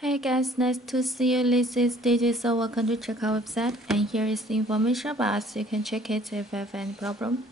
Hey guys, nice to see you. This is DG Sole welcome to check our website and here is the information about us. You can check it if you have any problem.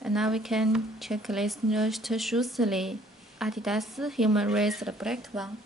And now we can check this newest shoes the Adidas Human Race the black one.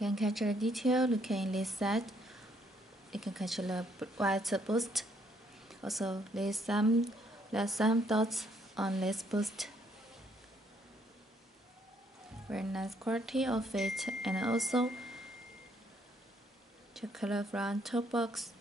You can catch the detail looking in this side. You can catch the white boost. Also, there's some there's some dots on this boost very nice quality of it and also from top box.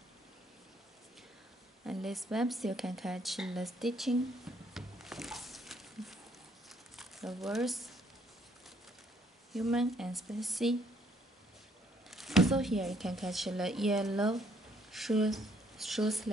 And this webs you can catch the stitching. The words human and species also here you can catch the yellow shoes shoes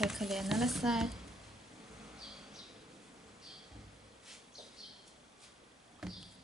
lace check the another side.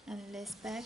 And this back.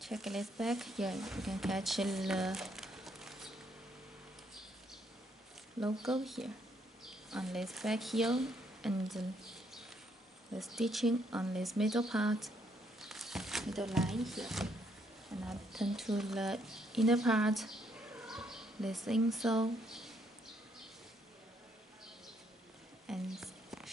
Check this back. yeah you can catch the uh, logo here on this back here and the stitching on this middle part, middle line here. And I turn to the inner part, this insole and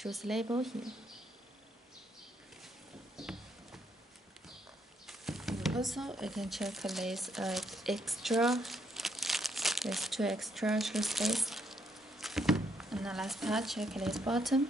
shoes label here. also, you can check this uh, extra, there's two extra shoe space. And the last part, check this bottom.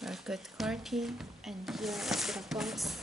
Very good quality. And here is the box,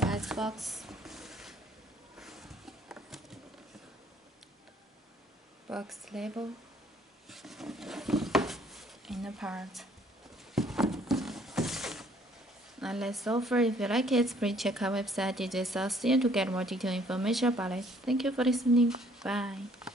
white box. Box label inner part. Now let's offer if you like it please check our website DG Sole to get more detailed information about it. Thank you for listening. Bye